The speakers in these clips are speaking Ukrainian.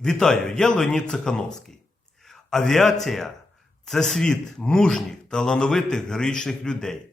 Вітаю, я Леонід Цехановський. Авіація це світ мужніх, талановитих героїчних людей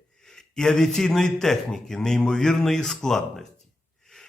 і авіаційної техніки неймовірної складності.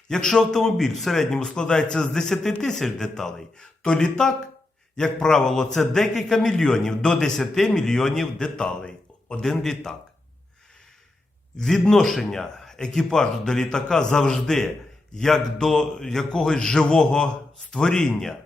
Якщо автомобіль в середньому складається з 10 тисяч деталей, то літак, як правило, це декілька мільйонів до 10 мільйонів деталей. Один літак. Відношення екіпажу до літака завжди як до якогось живого створіння.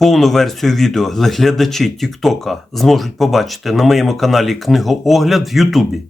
Повну версію відео глядачі Тіктока зможуть побачити на моєму каналі Книгоогляд в Ютубі.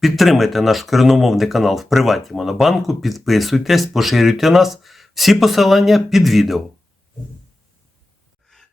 Підтримайте наш кореномовний канал в приваті Монобанку, підписуйтесь, поширюйте нас. Всі посилання під відео.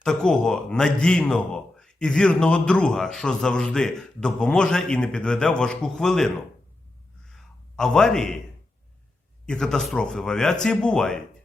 Такого надійного і вірного друга, що завжди допоможе і не підведе важку хвилину. Аварії і катастрофи в авіації бувають.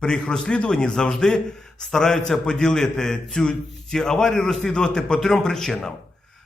При їх розслідуванні завжди стараються поділити цю, ці аварії розслідувати по трьом причинам: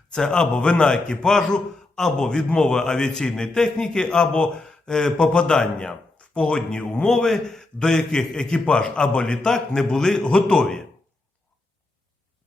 це або вина екіпажу, або відмова авіаційної техніки, або е, попадання в погодні умови, до яких екіпаж або літак не були готові.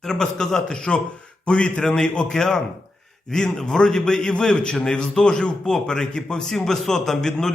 Треба сказати, що повітряний океан він вроді би і вивчений вздовж і впоперек і по всім висотам від 0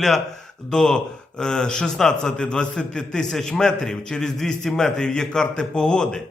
до 16-20 тисяч метрів, через 200 метрів є карти погоди.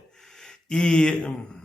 І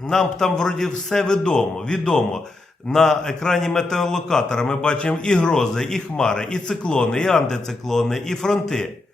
нам там вроді все відомо. відомо. На екрані метеолокатора ми бачимо і грози, і хмари, і циклони, і антициклони, і фронти.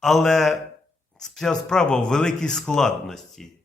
Але вся справа в великій складності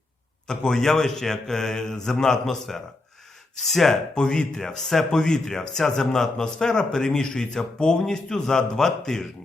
такого явища, як е, земна атмосфера. Все повітря, все повітря, вся земна атмосфера переміщується повністю за два тижні.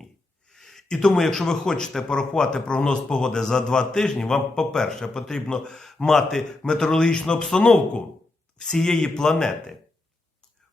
І тому, якщо ви хочете порахувати прогноз погоди за два тижні, вам, по-перше, потрібно мати метеорологічну обстановку всієї планети,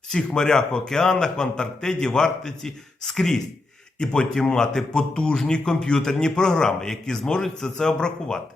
всіх морях, океанах, в Антарктиді, в Арктиці, скрізь. І потім мати потужні комп'ютерні програми, які зможуть все це обрахувати.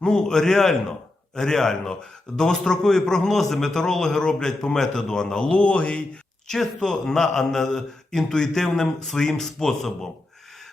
Ну, реально, реально, довгострокові прогнози метеорологи роблять по методу аналогій, чисто на інтуїтивним своїм способом.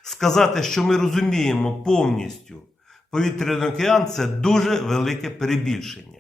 Сказати, що ми розуміємо повністю повітряний океан це дуже велике перебільшення.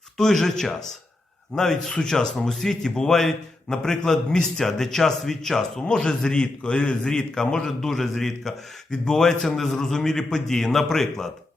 В той же час, навіть в сучасному світі бувають, наприклад, місця, де час від часу, може зрідко, е, зрідка, може дуже зрідка, відбуваються незрозумілі події. Наприклад,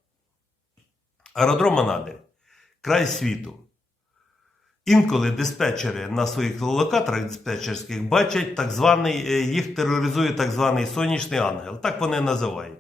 аеродром Анади, край світу. Інколи диспетчери на своїх локаторах диспетчерських бачать так званий, е, їх тероризує так званий сонячний ангел. Так вони називають.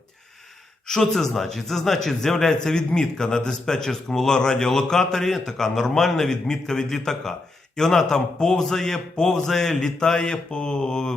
Що це значить? Це значить, з'являється відмітка на диспетчерському радіолокаторі, така нормальна відмітка від літака. І вона там повзає, повзає, літає по,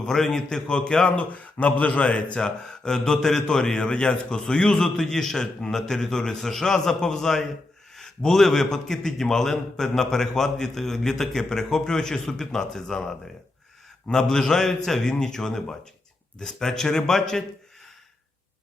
в районі Тихого океану, наближається е, до території Радянського Союзу, тоді ще на територію США заповзає. Були випадки, піднімали на перехват літаки, перехоплювачі Су-15 за надря. Наближаються, він нічого не бачить. Диспетчери бачать,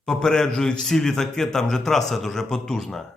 попереджують всі літаки, там же траса дуже потужна.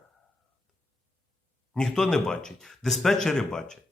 Ніхто не бачить. Диспетчери бачать.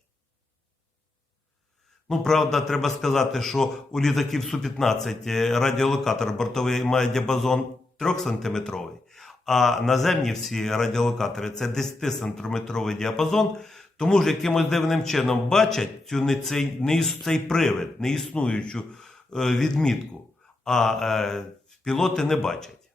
Ну, правда, треба сказати, що у літаків Су-15 е, радіолокатор бортовий має діапазон 3-сантиметровий, а наземні всі радіолокатори це 10-сантиметровий діапазон, тому ж якимось дивним чином бачать цю не цей, не цей привид, неіснуючу е, відмітку, а е, пілоти не бачать.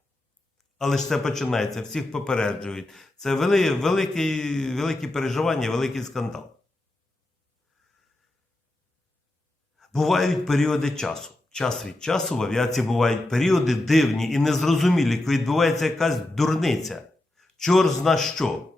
Але ж це починається, всіх попереджують. Це вели, великі, великі переживання, великий скандал. Бувають періоди часу. Час від часу в авіації бувають періоди дивні і незрозумілі, коли відбувається якась дурниця. Чор зна що.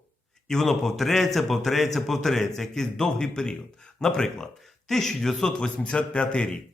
І воно повторяється, повторяється, повторяється якийсь довгий період. Наприклад, 1985 рік.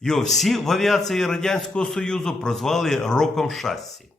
Його всі в авіації Радянського Союзу прозвали роком шасі.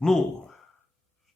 Ну,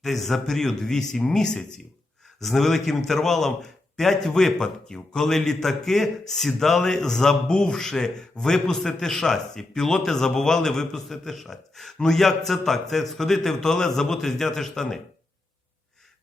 десь за період 8 місяців з невеликим інтервалом 5 випадків, коли літаки сідали, забувши випустити шасі. Пілоти забували випустити шасі. Ну як це так? Це сходити в туалет, забути зняти штани.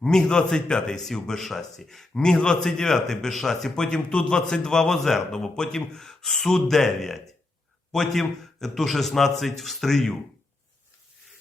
Міг 25 сів без шасі, Міг 29 без шасі, потім Ту-22 в Озерному, потім Су-9, потім Ту-16 в Стрию.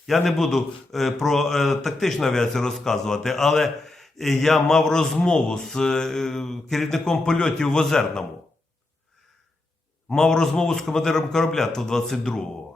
Я не буду е, про е, тактичну авіацію розказувати, але е, я мав розмову з е, керівником польотів в Озерному. Мав розмову з командиром корабля Ту-22.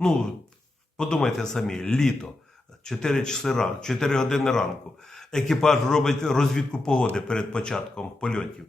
Ну, подумайте самі, літо, 4 часи ранку, 4 години ранку. Екіпаж робить розвідку погоди перед початком польотів.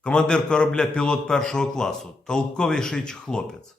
Командир корабля пілот першого класу, толковіший хлопець.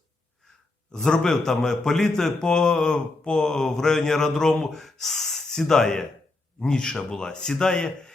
Зробив там е, політ е, по, по, в районі аеродрому, сідає, ніч ще була, сідає,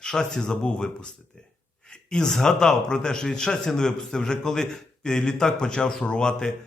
шасі забув випустити. І згадав про те, що він шасі не випустив, вже коли е, літак почав шурувати,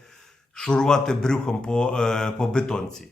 шурувати брюхом по, е, по бетонці.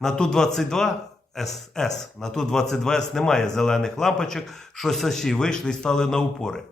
На Ту-22 СС, на Ту-22С немає зелених лампочок, що саші вийшли і стали на упори.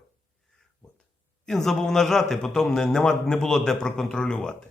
Він забув нажати, потім не, не було де проконтролювати.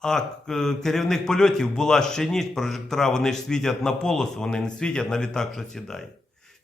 А е, керівник польотів була ще ніч, прожектора вони ж світять на полосу, вони не світять на літак, що сідає.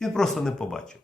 Він просто не побачив.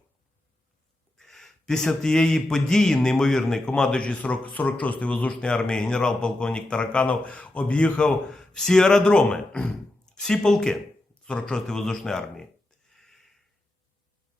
Після тієї події, неймовірний, командуючий 40 46-ї воздушної армії генерал-полковник Тараканов об'їхав всі аеродроми, всі полки 46-ї воздушної армії.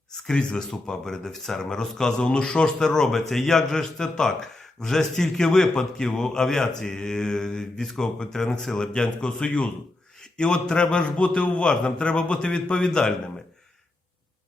Скрізь виступав перед офіцерами, розказував, ну що ж це робиться, як же ж це так? Вже стільки випадків авіації е, військово-повітряних сил Радянського Союзу. І от треба ж бути уважним, треба бути відповідальними.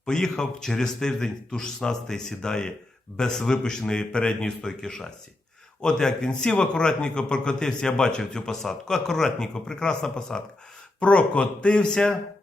Поїхав через тиждень, ту 16 сідає без випущеної передньої стойки шасі. От як він сів акуратненько, прокотився, я бачив цю посадку. Акуратненько, прекрасна посадка. Прокотився,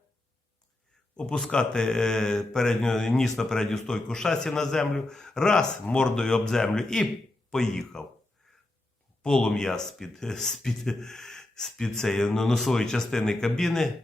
опускати е, передню, ніс на передню стойку шасі на землю, раз, мордою об землю і поїхав. Полум'я з-під, з-під, з-під цієї носової частини кабіни.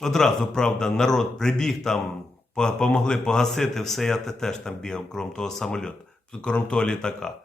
Одразу, правда, народ прибіг там, по- помогли погасити, все я теж там бігав, крім того самольоту, крім того літака.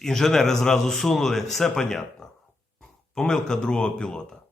Інженери зразу сунули, все понятно. Помилка другого пілота.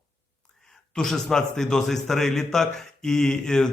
Ту-16 досить старий літак, і е,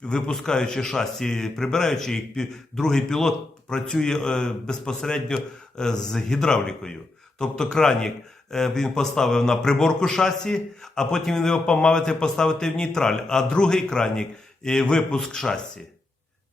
випускаючи шасі, прибираючи їх, другий пілот працює е, безпосередньо е, з гідравлікою. Тобто кранік е, він поставив на приборку шасі, а потім він його помавити поставити в нейтраль. А другий кранік випуск шасі.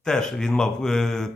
Теж він мав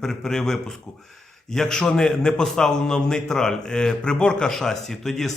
при, при випуску. Якщо не, не поставлено в нейтраль приборка шасі, тоді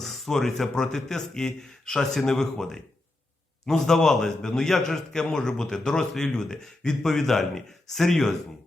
створюється протитиск і шасі не виходить. Ну, здавалось би, ну як же таке може бути? Дорослі люди, відповідальні, серйозні.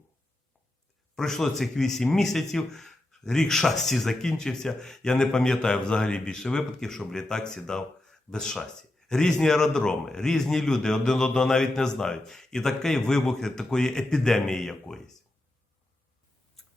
Пройшло цих 8 місяців, рік шасі закінчився. Я не пам'ятаю взагалі більше випадків, щоб літак сідав без шасі. Різні аеродроми, різні люди один одного навіть не знають. І такий вибух такої епідемії якоїсь.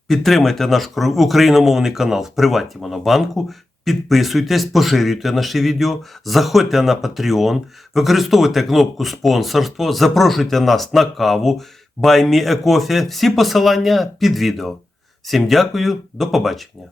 Підтримайте наш україномовний канал в Приваті Монобанку. Підписуйтесь, поширюйте наші відео, заходьте на Patreon, використовуйте кнопку спонсорство, запрошуйте нас на каву, Buy Me. Всі посилання під відео. Всім дякую, до побачення.